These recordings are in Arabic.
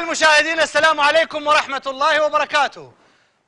المشاهدين السلام عليكم ورحمة الله وبركاته.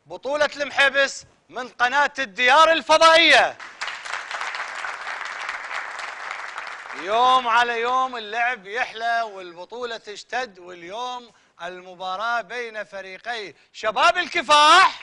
بطولة المحبس من قناة الديار الفضائية. يوم على يوم اللعب يحلى والبطولة تشتد واليوم المباراة بين فريقي شباب الكفاح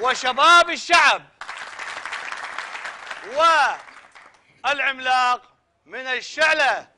وشباب الشعب. والعملاق من الشعلة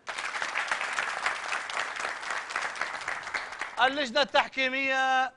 اللجنة التحكيمية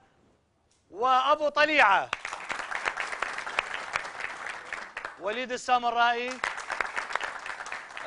وأبو طليعة. وليد السامرائي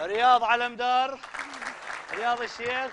رياض علمدار رياض الشيخ.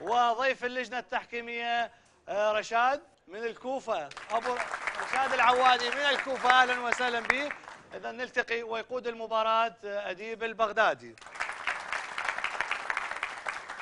وضيف اللجنة التحكيمية آه، رشاد من الكوفة. أبو رشاد العوادي من الكوفة أهلا وسهلا به. إذا نلتقي ويقود المباراة آه، أديب البغدادي.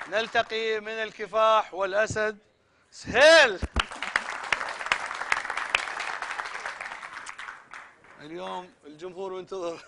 نلتقي من الكفاح والأسد. سهيل. اليوم الجمهور منتظر.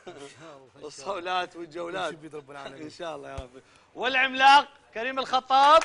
الصولات والجولات. إن شاء الله يا رب. والعملاق كريم الخطاب.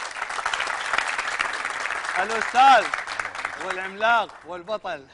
الأستاذ والعملاق والبطل.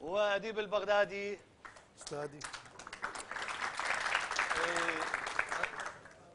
وأديب البغدادي. أستاذي.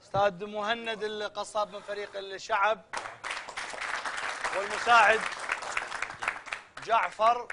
أستاذ مهند القصاب من فريق الشعب. والمساعد جعفر.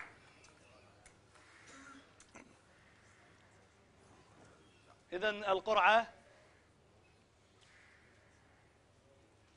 اذا القرعة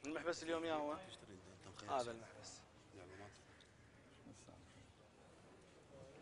المحبس اليوم يا هو. هذا المحبس.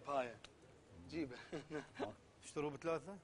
باية جيبه. تشتروا بثلاثة؟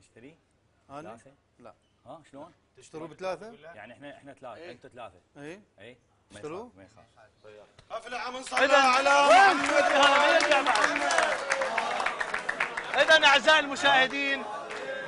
اشتري أنا؟ ثلاثة؟ لا. ها شلون؟ تشتروا بثلاثة؟ يعني إحنا إحنا ثلاثة أنت ثلاثة. اي اي ما؟ يخاف، ما يخاف اذا اذا أعزائي المشاهدين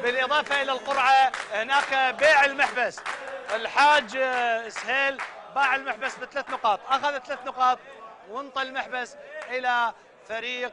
بالإضافة إلى القرعة هناك بيع المحبس. الحاج آه، سهيل باع المحبس بثلاث نقاط. أخذ ثلاث نقاط وانطى المحبس إلى فريق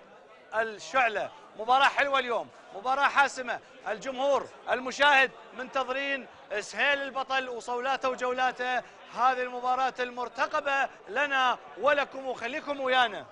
الشعلة. مباراة حلوة اليوم مباراة حاسمة. الجمهور المشاهد منتظرين سهيل البطل وصولاته وجولاته. هذه المباراة المرتقبة لنا ولكم وخليكم ويانا.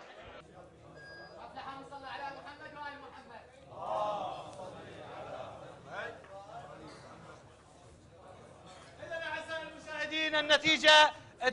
النتيجة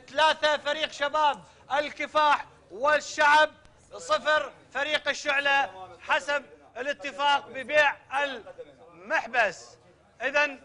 ثلاثة فريق شباب الكفاح والشعب صفر فريق الشعلة حسب الاتفاق ببيع المحبس. إذا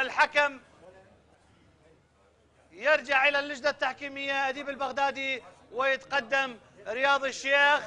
الحكم يرجع إلى اللجنة التحكيمية أديب البغدادي ويتقدم رياض الشيخ.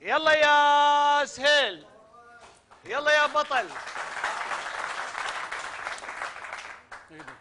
يلا يا سهيل. يلا يا بطل. إيدك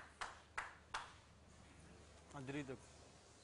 عند إيدك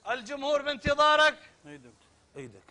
الجمهور بانتظارك. إيدك إيدك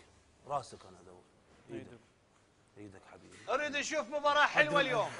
راسك أنا ادور إيدك إيدك حبيبي. أريد أشوف مباراة حلوة اليوم.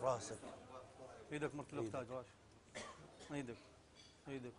راسك. إيدك مرت له تاج. راش إيدك إيدك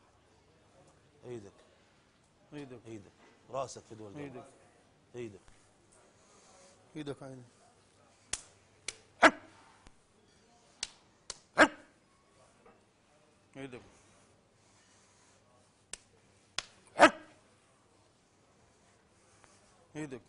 إيدك إيدك إيدك راسك في دول إيدك. إيدك. إيدك عيني. إيدك. إيدك.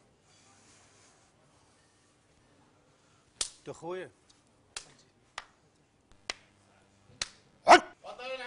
انت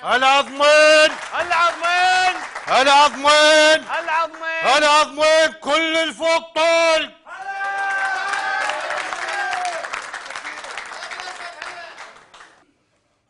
العظمين العظمين العظمين العظمين العظمين كل الفوق طول؟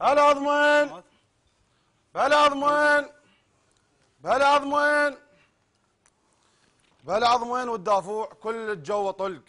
العظمين بالعظمين بالعظمين بالعظمين والدافوع كل الجو طلق.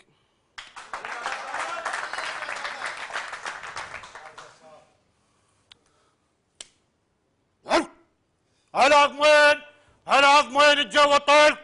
العظمين العظمين الجو طلق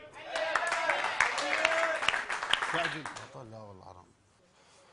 تعجل لا والله حرام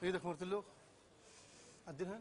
إيدك مرت له عدلها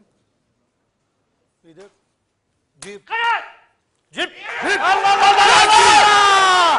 إيدك. جيب. جيب. الله الله الله الله.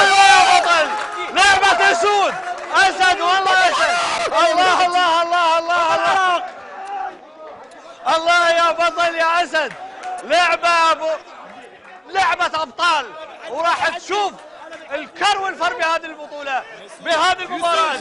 الله يا بطل. لعبة اسود أسد والله أسد. الله الله الله الله الله. الله يا بطل يا أسد. لعبة أبو لعبة أبطال. وراح تشوف الكر والفر بهذه البطولة بهذه المباراة.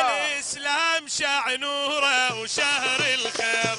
الإسلام شع نوره وشهر الخير.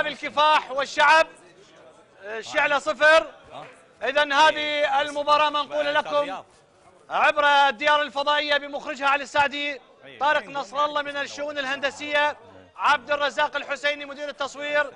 شباب الكفاح والشعب الشعلة صفر. إذا هذه المباراة منقولة لكم عبر الديار الفضائية بمخرجها علي السعدي طارق نصر الله من الشؤون الهندسية عبد الرزاق الحسيني مدير التصوير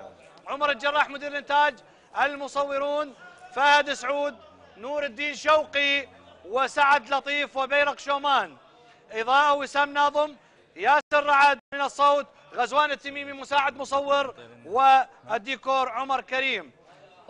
عمر الجراح مدير الإنتاج المصورون فهد سعود نور الدين شوقي وسعد لطيف وبيرق شومان. إضاءة وسام ناظم ياسر رعد من الصوت غزوان التميمي مساعد مصور والديكور عمر كريم.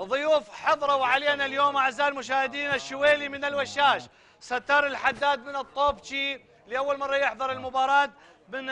ضيوف حضروا علينا اليوم أعزائي المشاهدين الشويلي من الوشاش. ستار الحداد من الطوبشي لأول مرة يحضر المباراة من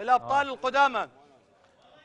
الأبطال القدامى.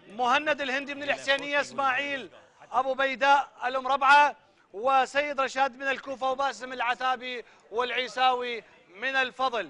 مهند الهندي من الحسينية إسماعيل أبو بيداء الأمربعة وسيد رشاد من الكوفة وباسم العتابي والعيساوي من الفضل.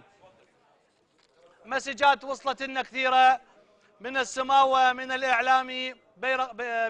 مسجات وصلت لنا كثيرة من السماوة من الإعلامي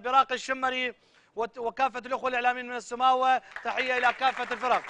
براق الشمري وكافة الأخوة الإعلاميين من السماوة تحية إلى كافة الفرق.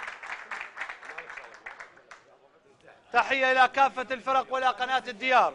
تحية إلى كافة الفرق وإلى قناة الديار.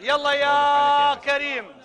يلا يا كريم.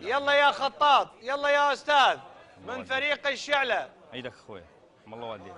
يلا يا خطاط. يلا يا أستاذ. من فريق الشعلة. إيدك أخوي. رحم الله والديك.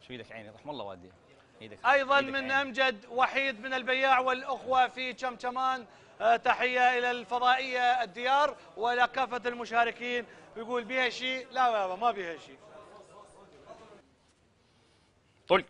شو إيدك عيني؟ رحم الله والديك. إيدك من. أمجد وحيد من البياع والأخوة في شمشمان. آه، تحية إلى الفضائية الديار والى كافه المشاركين. يقول بها شيء لا بابا ما بها شيء طلق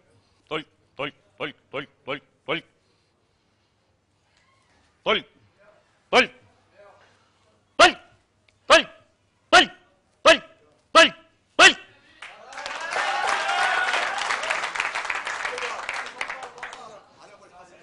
طلق طلق طلق طلق طلق طلق. طلق طلق طلق طلق طلق طلق طلق طلق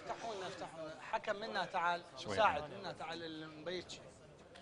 افتحوا لنا افتحوا لنا حكم منا تعال شوي. ساعد منا تعال المبيتش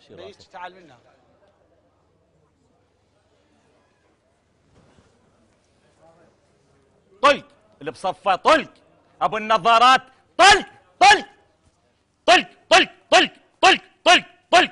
بيتش تعال منا. طلق اللي بصفه طلق. أبو النظارات طلق طلق. طلق طلق طلق طلق طلق طلق.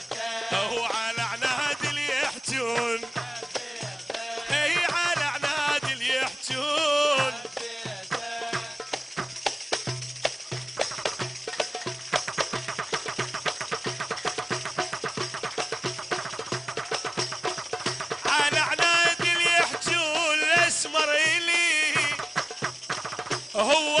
whole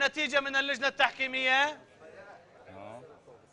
النتيجة من اللجنة التحكيمية.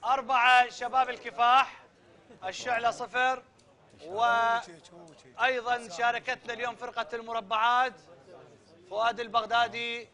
أربعة شباب الكفاح الشعلة صفر وأيضا شاركتنا اليوم فرقة المربعات فؤاد البغدادي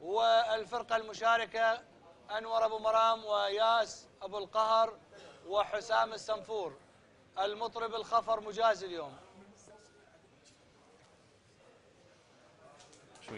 والفرقة المشاركة أنور أبو مرام وياس أبو القهر وحسام السنفور. المطرب الخفر مجاز اليوم. شو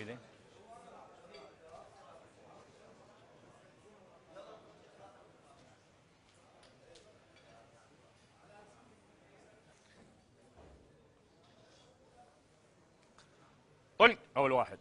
طلق أول واحد.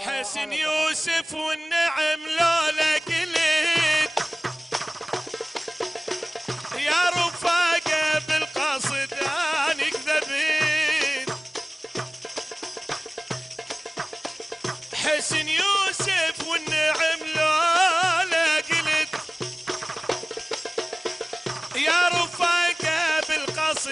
حسن يوسف والنعم لولا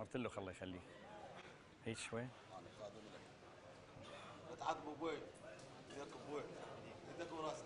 شوي مرت له الله يخليه هيك شوي. يدك يدك وراسك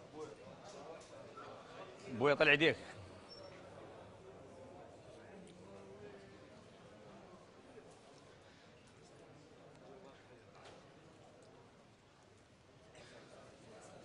طلع يديك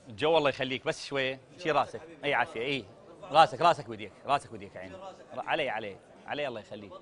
جو الله يخليك. بس شوية شي راسك. أي عافية. إي. راسك راسك وديك راسك وديك عيني. علي علي علي الله يخليك.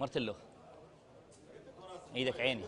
مرت له. إيدك عيني.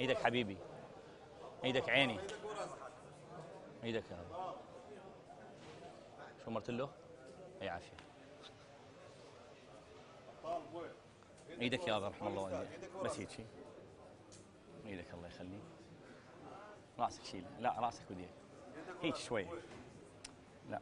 إيدك حبيبي. إيدك عيني. إيدك. يا رب. شو مرت له؟ اي عافية. إيدك يا رحم الله والديك بس هيك شي. إيدك الله يخليك. راسك شيله لا راسك وديك هيك شوي. لا.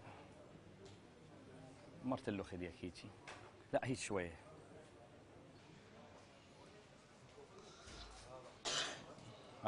مرت له خديك هيك لا هيك شوية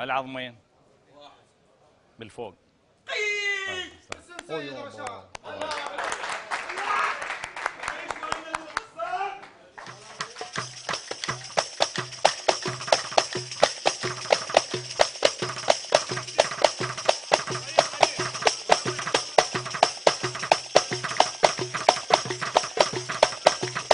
العظمين. بالفوق.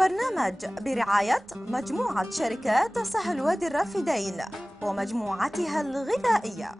البرنامج برعاية مجموعة شركات سهل وادي الرافدين ومجموعتها الغذائية.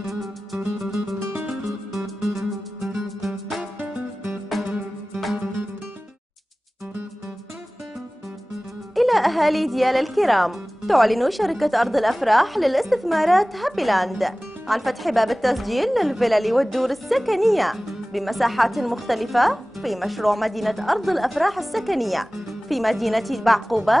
إلى أهالي ديال الكرام تعلن شركة أرض الأفراح للاستثمارات هابيلاند عن فتح باب التسجيل للفلل والدور السكنية بمساحات مختلفة في مشروع مدينة أرض الأفراح السكنية في مدينة بعقوبة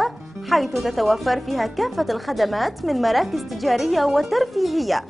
حيث تتوفر فيها كافة الخدمات من مراكز تجارية وترفيهية.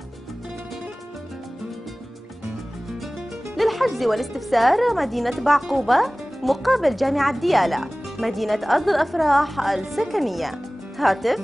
للحجز والاستفسار مدينة بعقوبة مقابل جامعة ديالى مدينة أرض الأفراح السكنية. هاتف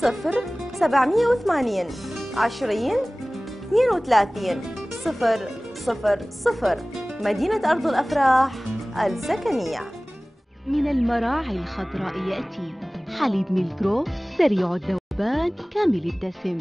0 780 20 32 0 0 0 مدينة أرض الأفراح السكنية. من المراعي الخضراء يأتي. حليب ميلجرو سريع الذوبان كامل الدسم.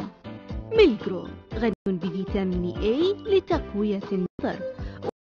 ميلجرو غني بفيتامين A لتقوية النظر.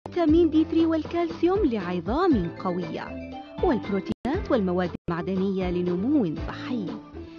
وفيتامين D 3 والكالسيوم لعظام قوية. والبروتينات والمواد المعدنية لنمو صحي.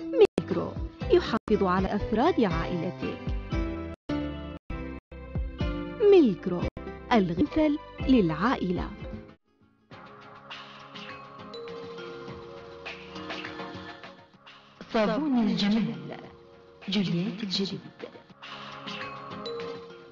ميلجرو يحافظ على أفراد عائلتك. ميلجرو الغسل للعائلة. صابون الجمال. جوليات الجديد.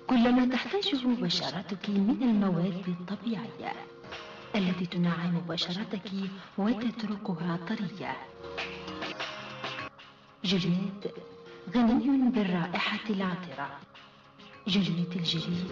كل ما تحتاجه بشرتك من المواد الطبيعية التي تنعم بشرتك وتتركها طرية. جوليات غني بالرائحة العطرة. جوليات الجديد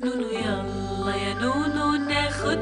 نونو يلا يا نونو ناخد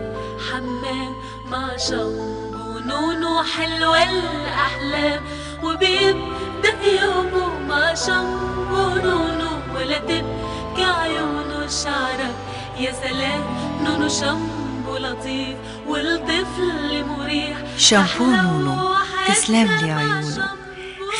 حمام. مع شامبو نونو حلوة الأحلام. وبيبدأ يومه. مع شامبو نونو ولا تبكي عيونه شعرك يا سلام نونو شامبو لطيف والطفل مريح. شامبو نونو تسلم لي عيونه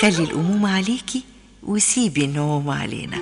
خلي الأمومة عليكي وسيبي النوم علينا.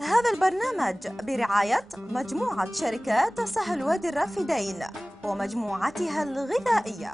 هذا البرنامج برعاية مجموعة شركات سهل وادي الرافدين ومجموعتها الغذائية.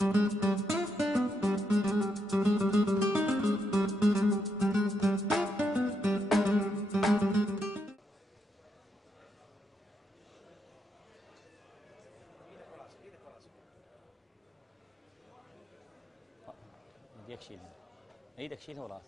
ايديك شيلها إيدك شيلها وراسك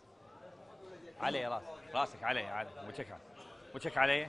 علي راس. راسك علي علي. وجهك علي. وجهك علي.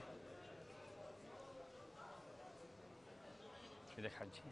إيدك حجي.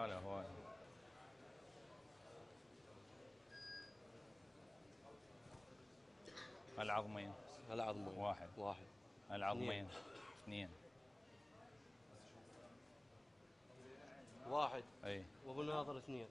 لا لا هو العظمين. العظمين. واحد. واحد. العظمين. اثنين. واحد. أي. وابو ناظر اثنين.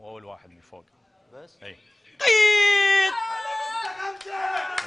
وأول واحد من فوق. بس. أي.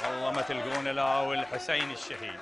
والله ما تلقون لا والحسين الشهيد.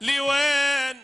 لوين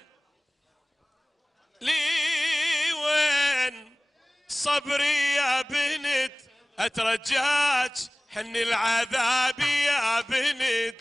صبري يا بنت أترجاك حن العذاب يا بنت.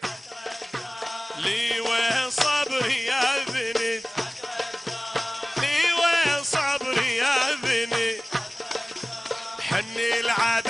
لوين صبري يا بنت؟ لوين صبري يا بنت؟ حن العذاب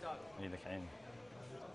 الاستاذ إيدك عينك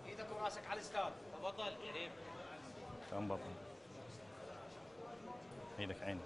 إيدك وراسك على الاستاذ تفضل. يا كم بطل إيدك عينك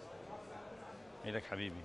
إيدك حبيبي.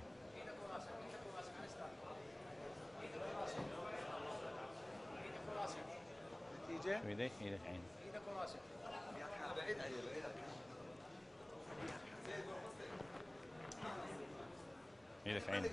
نتيجه شو إيدك إيدك عينك إيدك وراسك. بعيد عليه بعيد إيدك عينك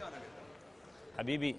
حبيبي.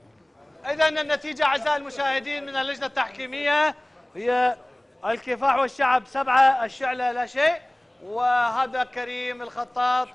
إذا النتيجة أعزائي المشاهدين من اللجنة التحكيمية هي الكفاح والشعب سبعة الشعلة لا شيء. وهذا كريم الخطاط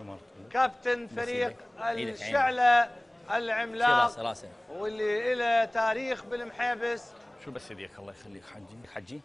كابتن فريق. الشعلة العملاق واللي له تاريخ بالمحيبس. شو بس يديك؟ الله يخليك. حجي حجي.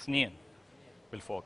اثنين بالفوق.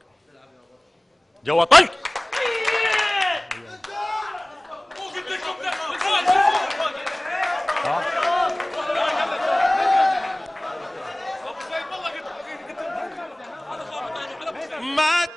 جوا طلق!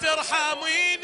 ما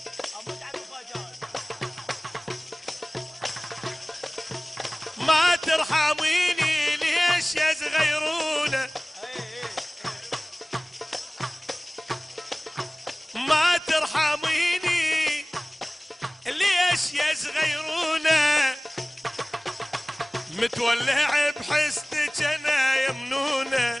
متولع بحسدك أنا يمنونه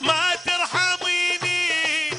ما ترحميني.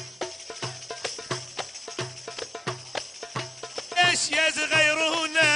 إيش يا صغيرونه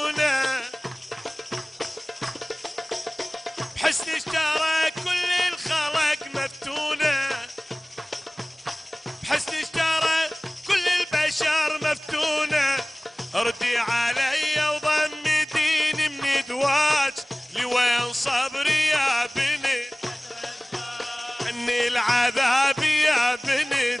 العذاب يا بنت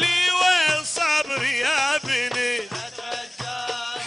لي وين صبري يا بنت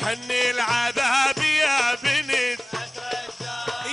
حني العذاب يا بنت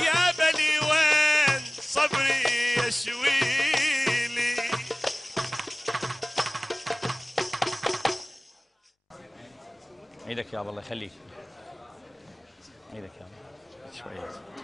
يا بني وين صبري يشويلي إيدك يابا الله يخليك إيدك يابا شوي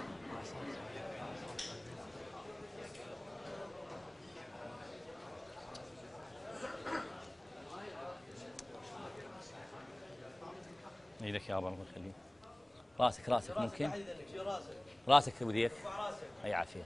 إيدك يابا الله يخليك راسك راسك ممكن؟ راسك. وديك أي عافية.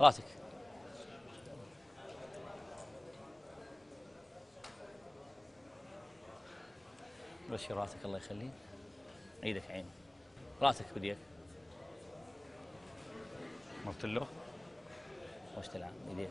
راسك. بشي راسك الله يخليك. إيدك عين. راسك بديك مرت له؟ وش تلعب؟ ايديك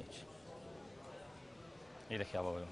هيك. إيدك يا بابا.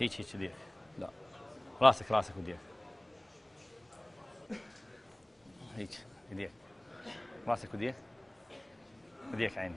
هيك هيك ايديك لا. راسك راسك بديك هيك ايديك راسك بديك بديك عيني.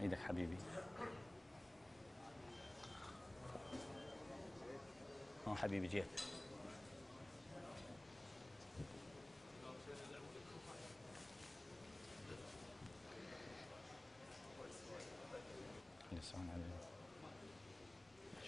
إيدك حبيبي. آه حبيبي جيت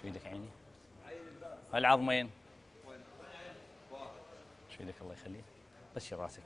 شو إيدك عيني؟ العظمين. شو الله يخليك بس راسك.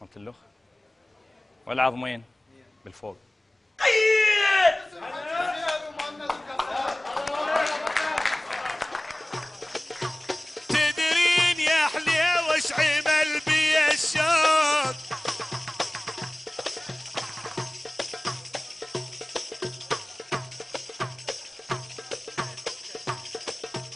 قلت له والعظمين بالفوق.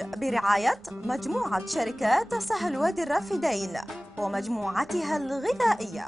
البرنامج برعاية مجموعة شركات سهل وادي الرافدين ومجموعتها الغذائية.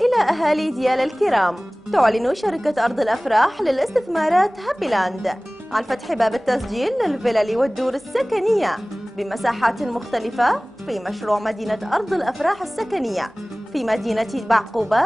إلى أهالي ديال الكرام تعلن شركة أرض الأفراح للاستثمارات هابيلاند عن فتح باب التسجيل للفلل والدور السكنية بمساحات مختلفة في مشروع مدينة أرض الأفراح السكنية في مدينة بعقوبة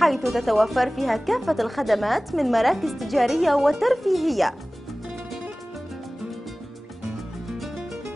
حيث تتوفر فيها كافة الخدمات من مراكز تجارية وترفيهية.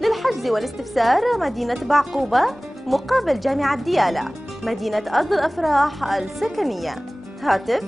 للحجز والاستفسار مدينة بعقوبة مقابل جامعة ديالى مدينة أرض الأفراح السكنية. هاتف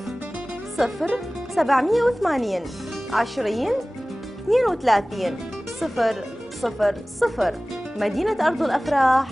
0 780 20 32 0 0 0 مدينة أرض الأفراح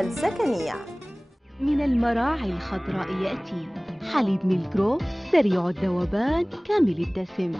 السكنية. من المراعي الخضراء يأتي. حليب ميلكرو سريع الذوبان كامل الدسم.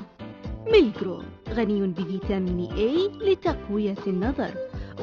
ميلكرو غني بفيتامين A لتقوية النظر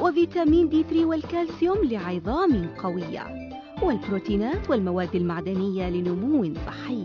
وفيتامين D3 والكالسيوم لعظام قوية. والبروتينات والمواد المعدنية لنمو صحي.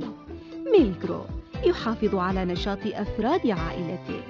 ميلكرو يحافظ على نشاط أفراد عائلتك.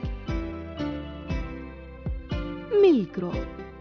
ميلكرو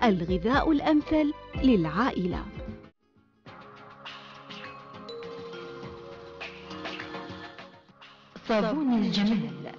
الغذاء الأمثل للعائلة. صابون الجمال.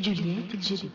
جوليات الجديد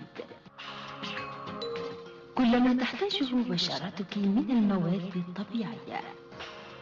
كل ما تحتاجه بشرتك من المواد الطبيعية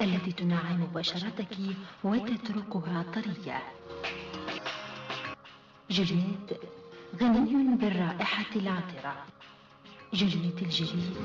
التي تنعم بشرتك وتتركها طرية. جوليات غني بالرائحة العطرة. جوليات الجديد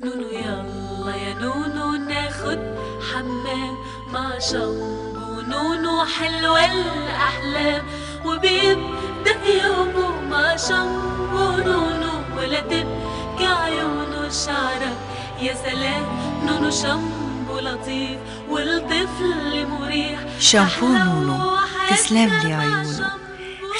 نونو يلا يا نونو ناخد حمام. مع شامبو نونو حلوة الأحلام. وبيبدأ يومه. مع شامبو نونو ولا تبكي عيونه شعرك يا سلام نونو شامبو لطيف والطفل مريح. شامبو نونو تسلم لي عيونه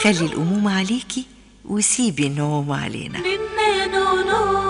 خلي الأمومة عليكي وسيبي النوم علينا. منا نونو.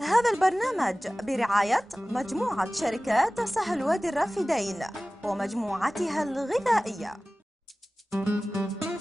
هذا البرنامج برعاية مجموعة شركات سهل وادي الرافدين ومجموعتها الغذائية. شو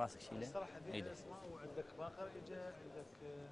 راسك شيله الصراحة وعندك باقر اجا عندك آه،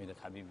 إيدك حبيبي.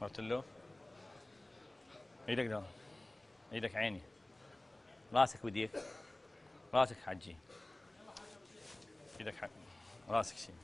قلت له إيدك ده إيدك عيني. راسك وديك راسك حجي. إيدك حق راسك شيل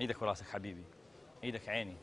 إيدك وراسك حبيبي. إيدك عيني.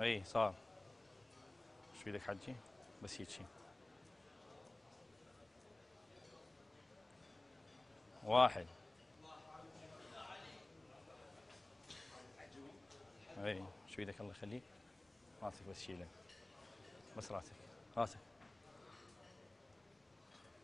اي صار. شو إيدك حجي؟ بس هيك شي. واحد. إي شو إيدك الله يخليك؟ راسك بس شيله بس راسك راسك.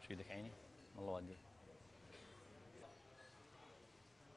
شو إيدك عيني؟ الله وديك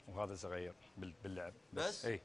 وهذا صغير بال- باللعب. بس؟ إي.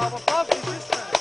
أبو طفل أوكي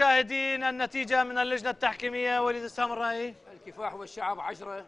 اعزائي المشاهدين النتيجة من اللجنة التحكيمية. وليد السامرائي الكفاح والشعب عشرة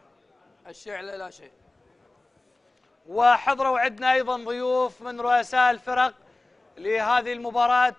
الشعلة لا شيء. وحضروا عندنا أيضا ضيوف من رؤساء الفرق لهذه المباراة.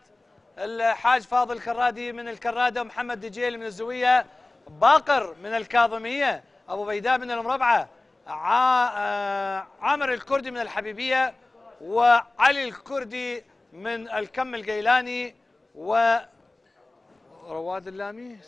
الحاج فاضل كرادي من الكرادة ومحمد دجيل من الزوية باقر من الكاظمية أبو بيداء من المربعة عا- آه، عامر الكردي من الحبيبية وعلي الكردي من الكم القيلاني و رواد اللامي؟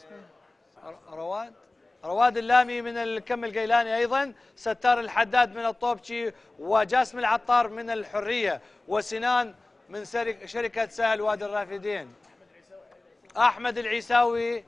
رواد؟ رواد اللامي من الكم القيلاني أيضا ستار الحداد من الطوبشي وجاسم العطار من الحرية وسنان من شركة سهل وادي الرافدين. أحمد العيساوي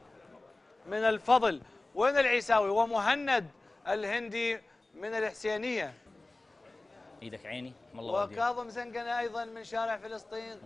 من الفضل. وين العيساوي؟ ومهند الهندي من الحسينية. إيدك عيني بسم الله والديك. وكاظم زنقنة أيضا من شارع فلسطين.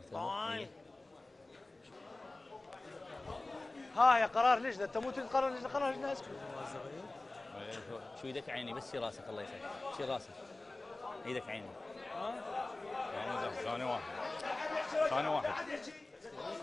ها يا قرار لجنة انت مو تقرر لجنة قرار لجنة اسكت. شو إيدك عيني بس شي راسك الله يسعدك. شي راسك. إيدك عيني. يعني ثاني واحد. ثاني واحد.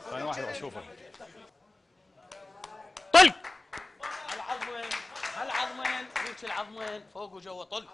ثاني واحد أشوفه. طلق! هالعظمين هالعظمين ذيك العظمين فوق وجوا طل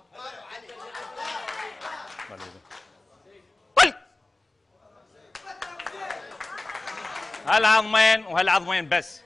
هالعظمين وهالعظمين بس؟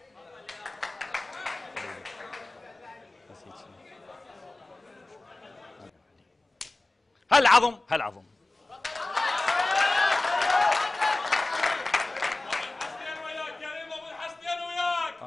هالعظم هالعظم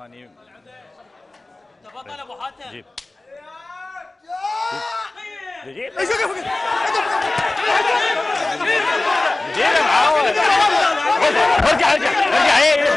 اني انت بطل ابو حاتم جيب جيب جيب يا معاون ارجع ارجع ارجع إيه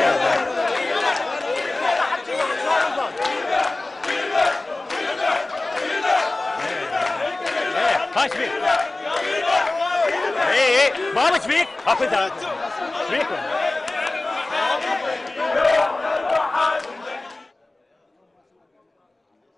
إيه إيه إيش فيك؟ اخذها؟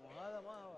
وهذا ما هو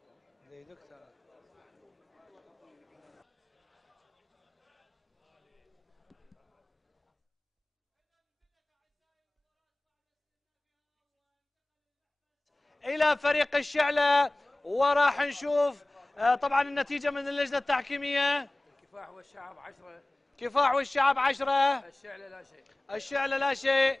إلى فريق الشعلة وراح نشوف طبعا النتيجة من اللجنة التحكيمية. الكفاح والشعب عشرة. كفاح والشعب عشرة. الشعلة لا شيء. الشعلة لا شيء.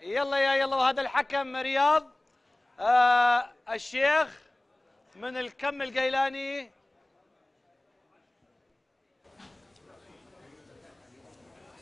يلا يا يلا وهذا الحكم رياض. آه الشيخ من الكم القيلاني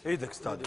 إيدك أستاذ.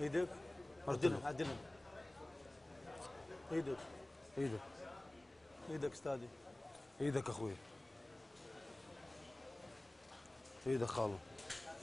إيدك؟ عدلها عدلها إيدك. إيدك. إيدك أستاذي. إيدك أخوي. إيدك خالو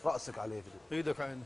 رأسك عليه كده إيدك عيني.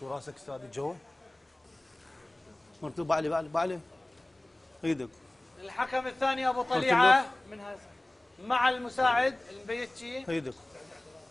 شو رأسك استاذي جوا مرتب بعلي بعلي بعلي. إيدك. الحكم الثاني أبو طليعة من هذا. مع المساعد المبيتشي. إيدك.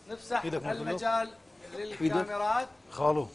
نفسح إيدك. المجال للكاميرات. خالو.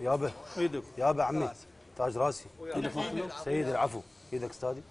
يابا. إيدك. يابا عمي. تاج راسي. إيدك سيدي العفو. إيدك أستاذي.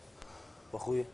واخويا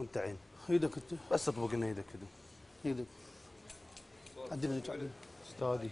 وانت عين. إيدك أنت. بس أطبق لنا إيدك كده. إيدك عدلها عدلها استاذي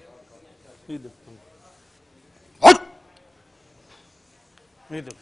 إيدك إيدك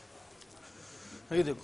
إيدك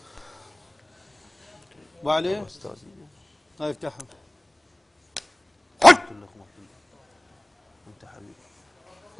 بعلي استاذي هاي افتحها قلت لك ما في. أنت حبيبي.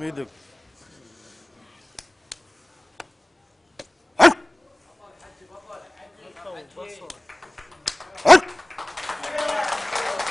إيدك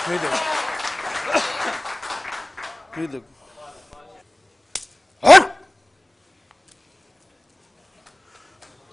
إيدك إيدك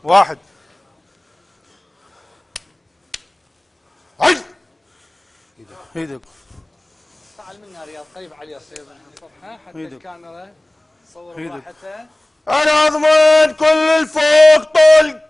واحد إيدك تعال منها رياض. قريب على اليسير من الصفحه حتى. الكاميرا. صور. راحته أنا أضمن كل الفوق طلق.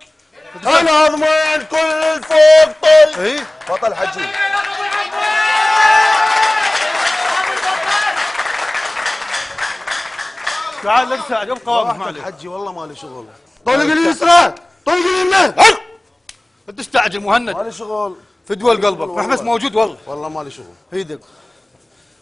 أنا أضمن كل الفوق طلق. اي بطل حجي. تعال لك ساعد ابقى واقف معلي حجي والله مالي شغل. طلق اليسرى طلق اليمنى لا تستعجل مهند. مالي شغل. فدوى قلبك محبس موجود والله. والله مالي شغل. إيدك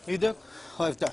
إيدك هاي افتح.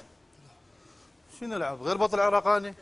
شنو نلعب غير بطل عراقاني؟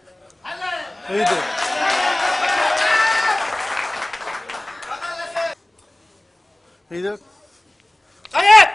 إيدك إيدك يلا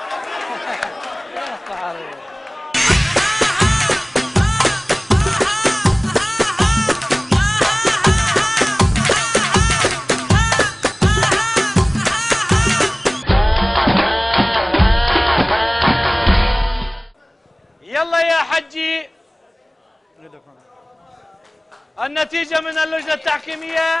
اللجنة التحكيمية.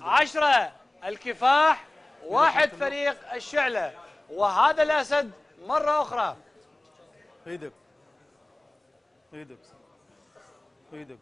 عشرة الكفاح واحد فريق الشعلة. وهذا الأسد مرة أخرى. إيدك إيدك إيدك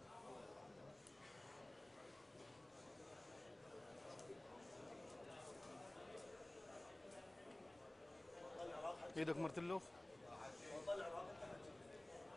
إيدك مرتلوف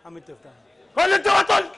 عم انت خلي انت بطل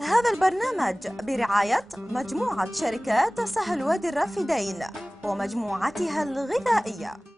هذا البرنامج برعاية مجموعة شركات سهل وادي الرافدين ومجموعتها الغذائية.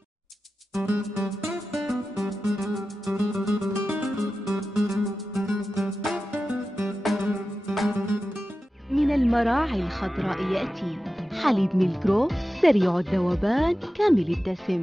الخضراء يأتي حليب ميلكرو سريع الذوبان كامل الدسم.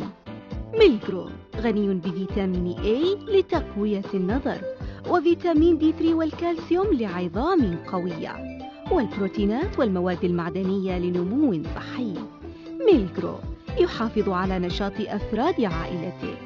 ميلكرو غني بفيتامين A لتقوية النظر وفيتامين D 3 والكالسيوم لعظام قوية. والبروتينات والمواد المعدنية لنمو صحي. ميلكرو يحافظ على نشاط أفراد عائلتك.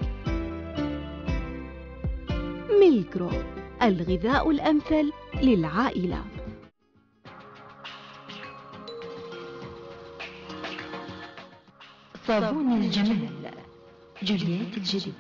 ميلكرو الغذاء الأمثل للعائلة. صابون الجمال. جوليات الجديد.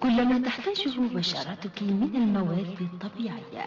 كل ما تحتاجه بشرتك من المواد الطبيعية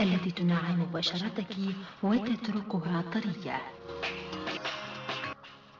التي تنعم بشرتك وتتركها طرية.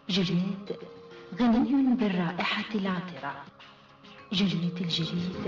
جوليات غني بالرائحة العطرة. جوليات الجديد.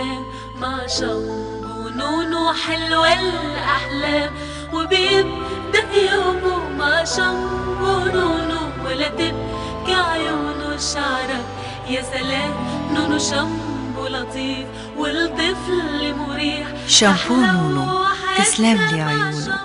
حمام مع شامبو نونو حلوة الأحلام وبيبدأ يومه مع شامبو نونو ولا تبكي عيونه شعرك يا سلام نونو شامبو لطيف والطفل مريح. شامبو نونو تسلم لي عيونه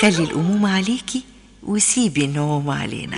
خلي الأمومة عليكي وسيبي النوم علينا.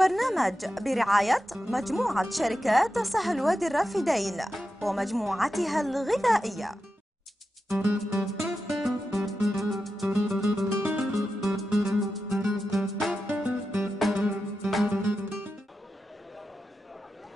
البرنامج برعاية مجموعة شركات سهل وادي الرافدين ومجموعتها الغذائية.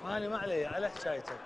ماني ما علي على حكايتك.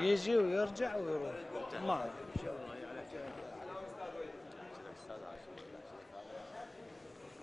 يجي ويرجع ويروح. ما.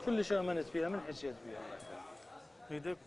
كل شيء منت فيها من حكيت فيها؟ إيدك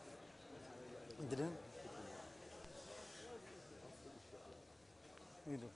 إيدك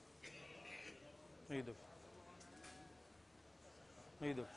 إيدك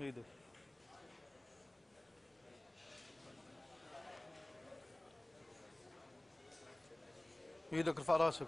إيدك إيدك ارفع راسك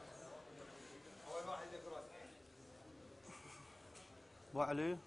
بو عليه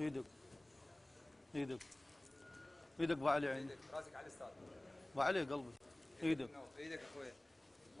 إيدك إيدك إيدك بو علي عيني راسك على الاستاذ بو علي قلبي؟ إيدك إيدك أخوي.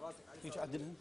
راسك على عدلها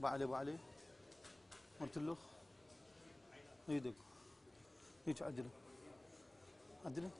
بو علي بو علي مرتلخ إيدك هيك عدلها عدلها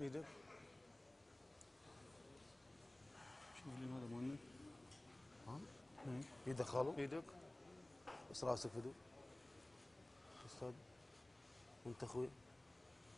إيدك شوف لي هذا مؤنث ها إيدك خالو إيدك بس راسك هدوء أستاذ وأنت أخوي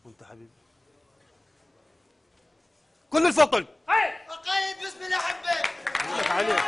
وأنت حبيبي. كل الفطل قايد باسم الاحبه لك عليك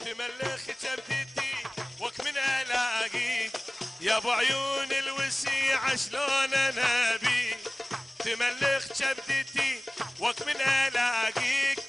تملخ كبدتي وك من الاقيك يا ابو عيون الوسيعة شلون أنا بيك تملخ كبدتي وك من ألاقيك.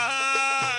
아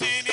nothing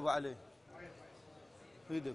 وعلي وعلي إيدك.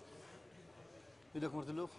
إيدك مرتلوف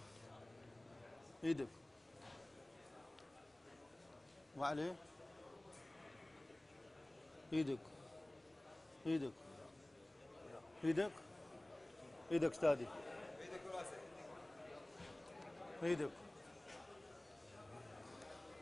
إيدك. وعلي إيدك. إيدك. إيدك. إيدك استاذي إيدك.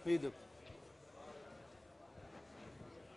إيدك.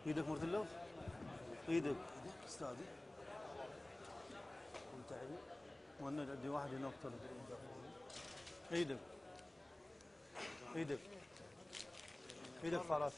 إيدك مرتلوف إيدك. استاذي انت عيني وأنا عندي واحد هنا أكثر إيدك إيدك إيدك فراس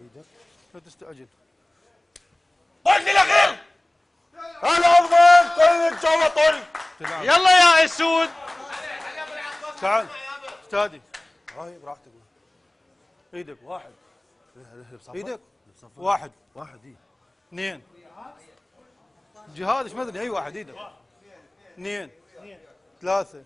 إيدك لا تستعجل. قلت الاخير الاضمن كل جوا طل يلا يا أسود. تعال. استاذي. هاي براحتك. إيدك واحد. إيدك واحد. واحد اي اثنين. جهاد إيش مدري أي واحد إيدك اثنين. ثلاثة.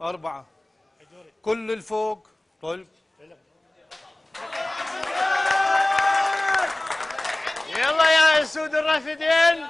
أربعة. كل الفوق. طلق يلا يا اسود الرافدين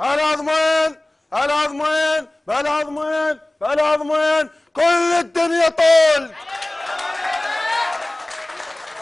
الاضمن الاضمن بالاضمن بالاضمن كل الدنيا طول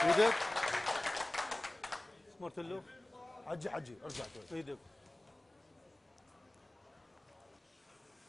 إيدك مرتلو حجي حجي ارجع شوي. إيدك.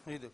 إيدك.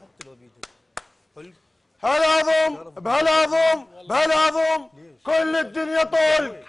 حتى لو بيدك. طلق هالعظم بهالعظم بهالعظم كل الدنيا طول.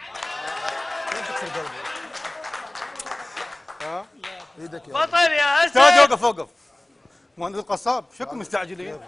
ها؟ إيدك يا بطل يا أستاذ أسد. وقف وقف مهندس القصاب شكو مستعجلين.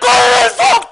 كل الفوق!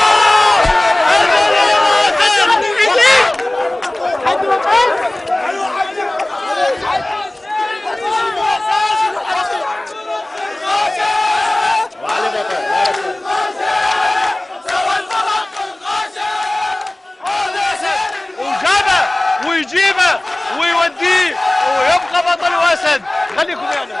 خليكم ويانا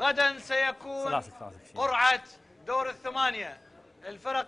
غدا سيكون راسك راسك شيل. قرعة دور الثمانية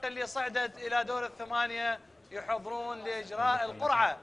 الفرق اللي صعدت إلى دور الثمانية يحضرون لإجراء القرعة.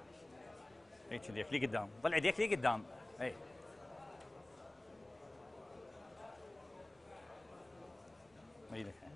هيك يديك لي قدام. ضل يديك لي قدام. اي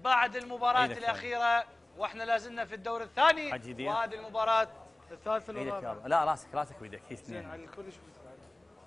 بعد المباراة الأخيرة وإحنا لازلنا في الدور الثاني. وهذه المباراة الثالثة يابا لا راسك راسك ويدك هي زين اثنين على الكل شوف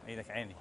إيدك عيني.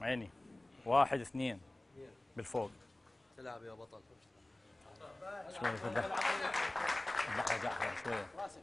عيني. واحد اثنين. بالفوق. تلعب يا بطل. شوي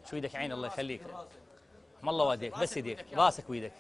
شو إيدك عين الله يخليك؟ ما الله واديك بس ايديك راسك وايدك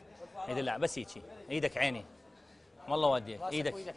ايد لا بس هيجي إيدك عيني. ما الله واديك إيدك.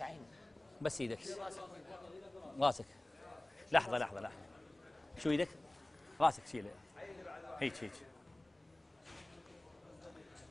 بس إيدك. راسك. لحظة لحظة لحظة. شو إيدك؟ راسك شيله هيك هيك.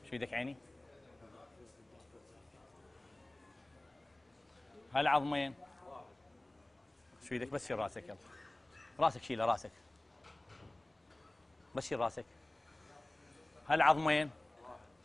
شو إيدك عيني؟ هالعظمين. شو إيدك بس شيل راسك يلا. راسك شيله راسك. بس شيل راسك. هالعظمين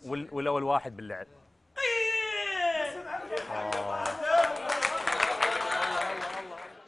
وال- والأول واحد باللعب.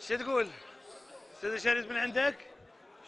شو تقول؟ أستاذ شريد من عندك؟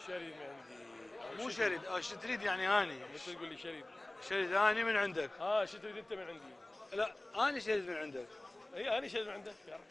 شريد من عندي. مو شريد. آه شو تريد يعني هاني؟ مثل تقول لي شريد. شريد هاني من عندك. آه شو تريد أنت من عندي؟ لا أنا شريد من عندك. اي أنا شريد من عندك يا رب.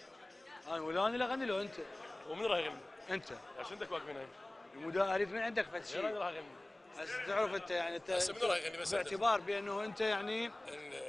أنا ولا أنا لا اغني له أنت. ومن راح يغني؟ أنت. عشان عندك واقف هنا. المدا اريد من عندك شيء راجل راح يغني هسه تعرف أنت يعني أنت منو راح يغني بس؟ باعتبار بأنه أنت يعني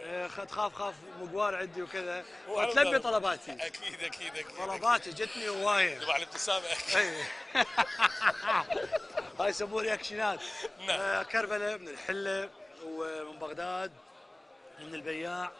آه، تخاف خاف مقوار عندي وكذا. وتلبي. طلباتي. أكيد أكيد أكيد. طلباتي جتني هوايه تبع الابتسامه إي. هاي يسمونه اكشنات نعم. آه، كربلاء من الحلة ومن بغداد من البياع.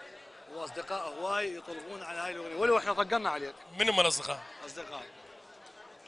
وأصدقاء هواي يطلبون على هاي الأغنية. ولو إحنا طقنا عليك. من هم الاصدقاء؟ أصدقاء.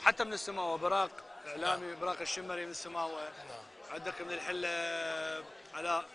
حتى من السماوه براق إعلامي براق الشمري من السماوه عندك من الحلة علاء.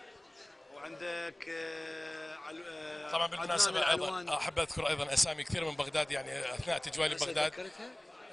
وعندك آه، عل- آه، طبعا العلوان. أيضا أحب أذكر أيضا أسامي كثير من بغداد يعني أثناء تجوالي بغداد؟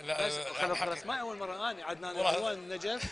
لا آه، خلاص ما أول مرة. اني عدنان. العلوان من النجف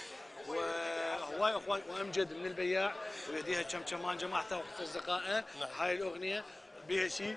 وهواي أخوان وأمجد من البياع. ويديها كم كمان جماعته واصدقائه نعم. هاي الأغنية بيها شيء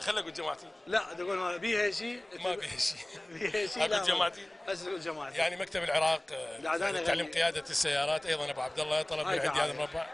خلي أقول جماعتي. لا تقول ما بيها شيء ما بيها شيء بيها شيء أقول جماعتي. بس تقول جماعتي. يعني مكتب العراق آه، العدانة تعليم غني. قيادة السيارات أيضا أبو عبد الله طلب من عندي. هذا المربع.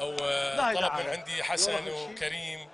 أو آه، طلب. من عندي حسن. وكريم.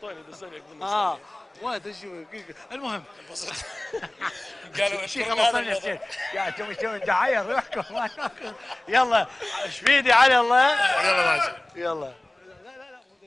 طوني آه. وين تشوف المهم. قالوا الموضوع. الشيء يا شوف شوف انت عير روحكم. يلا شبيدي على الله. يلا ماشي يلا.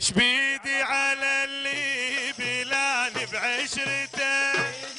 شبيدي على اللي بلان بعشرته.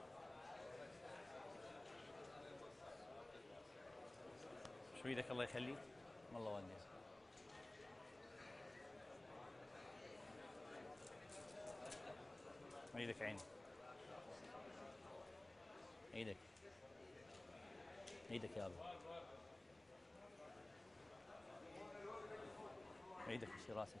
إيدك وشي راسك.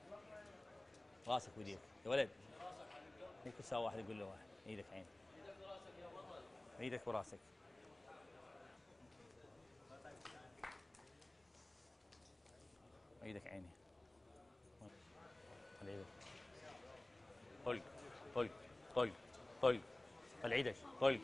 راسك وديك يا ولد. هيك تساوي واحد يقول له واحد. إيدك عين. إيدك وراسك. إيدك عيني. طلع إيدك طلق طلق طلق طلق طلع إيدك طلق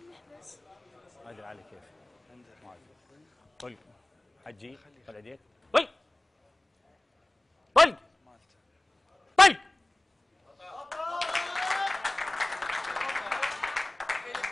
ما أدري على كيف. ما ادري حجي. طلع ايديك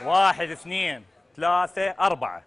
واحد اثنين ثلاثة أربعة.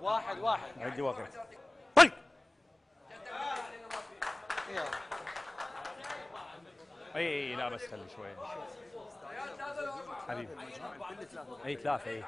واحد واحد. عندي وقت إي إي لا بس خلي شوي. حبيبي. إي ثلاثة إي.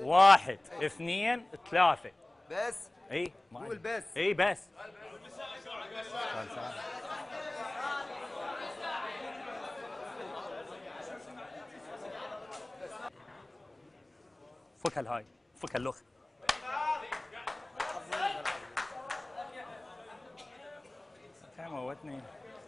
واحد اثنين ثلاثة. بس. إي قول. بس. إي بس. فك هالهاي فك هاللخ موتني.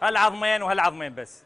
هالعظمين وهالعظمين بس؟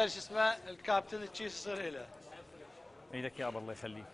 اخذ شو اسمه الكابتن التشيس يصير إلى إيدك يا أبا الله يخليك.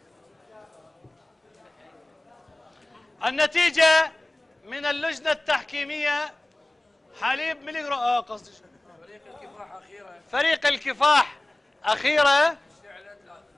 النتيجة من اللجنة التحكيمية حليب مليغرو آه قصدي شو؟ فريق الكفاح اخيره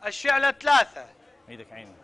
الشعلة ثلاثة إيدك عيني.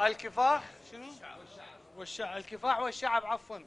الكفاح؟ والشعب الكفاح والشعب عفوا.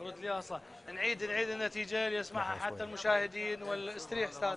رد لي أصلا نعيد نعيد النتيجة ليسمعها حتى المشاهدين والأستريح أستاذ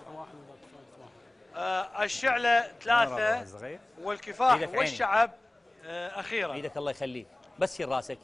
آه الشعلة ثلاثة؟ والكفاح. والشعب آه، أخيرا. إيدك الله يخليك. بس شيل راسك.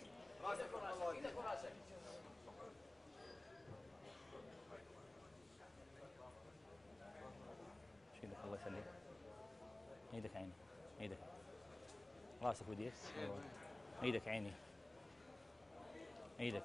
شيلك الله يخليك. إيدك عيني. إيدك. راسك وديك. إيدك عيني. إيدك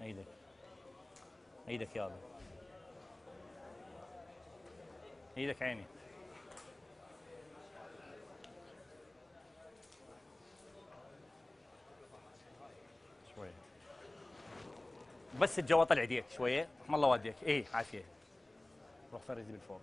إيدك إيدك يابا إيدك عيني. شوية. بس الجو طلع يديك شوية. رحم الله والديك. إيه عافية. روح فرز بالفوق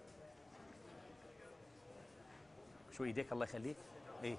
شو إيديك الله يخليك؟ إيه.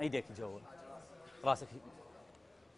ايديك الجو راسك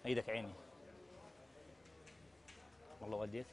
أيدك عيني. والله والديك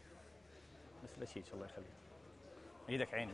بس هيك الله يخليك. أيدك عيني.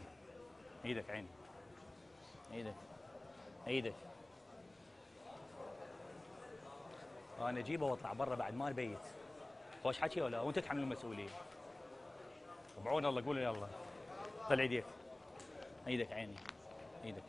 أيدك عيني. أيدك. أيدك. أنا أجيبه وأطلع برا بعد ما البيت. خوش حكي ولا؟ وأنت تحمل المسؤولية. بعون الله قول يلا. طلع إيديك. أيدك عيني. أيدك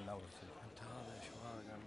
الله يسلمك. انت هذا شو هذا قاعد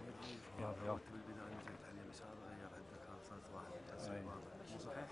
يلا، يلا. قلت بالبدايه نزلت عليه بس هذا غير عندك هذا صارت واحد متعصب أي. مو صحيح؟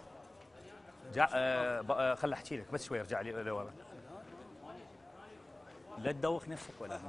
جا آه آه خل احكي لك بس شوي ارجع لي لورا. لا تدوخ نفسك ولا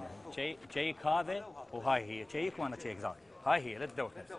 شيك هذا وهاي هي. شيك وأنا شيك. ذاك هاي هي. لا تدوخ نفسك.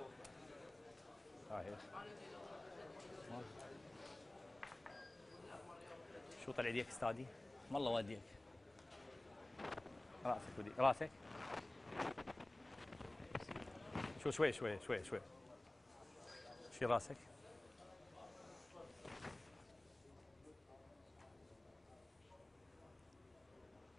هاي هي. شو طلع يديك استاذي؟ والله واديك راسك ودي. راسك. شو شوي شوي شوي شوي. شيل راسك؟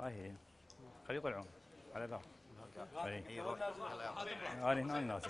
هاي هي. خليه يطلعون على ذا. اي هاني هاني ناس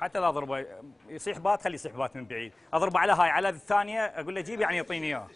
حتى لا أضربه. يصيح بات خليه يصيح بات من بعيد. أضربه على هاي على الثانية. أقول له جيب يعني يعطيني إياه.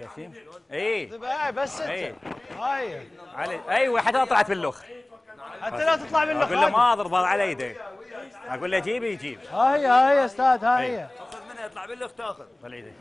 تفهم؟ اي بس أنت. هاي. علي. أيوه حتى لا طلعت باللخ. حتى لا تطلع باللخ أقول له ما أضرب على ايدي أقول له جيب يجيب. هاي هاي يا أستاذ هاي. إي. هي تأخذ منها يطلع باللخ تأخذ. طلع إيدك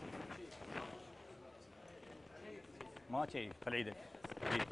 ما إيدك جيب.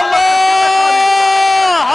الله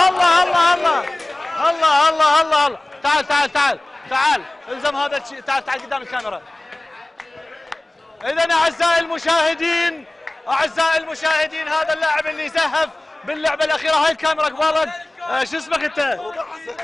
الله الله الله الله الله الله الله تعال تعال تعال تعال الزم هذا تعال تعال قدام الكاميرا اذا اعزائي المشاهدين اعزائي المشاهدين هذا اللاعب اللي زهف باللعبه الاخيره هاي الكاميرا قبالك آه شو اسمك انت؟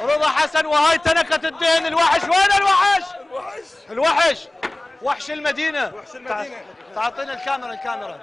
رضا حسن وهاي تنكة الدين الوحش وين الوحش؟ الوحش الوحش وحش المدينة. وحش المدينة. تعطينا الكاميرا الكاميرا.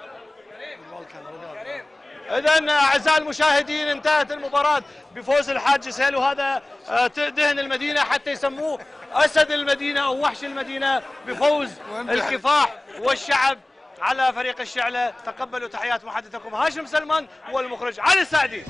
اذا أعزائي المشاهدين انتهت المباراة بفوز الحاج سهيل وهذا آه، دهن المدينة حتى يسموه أسد المدينة أو وحش المدينة بفوز الكفاح والشعب على فريق الشعلة. تقبلوا تحيات محدثكم هاشم سلمان والمخرج علي السعدي.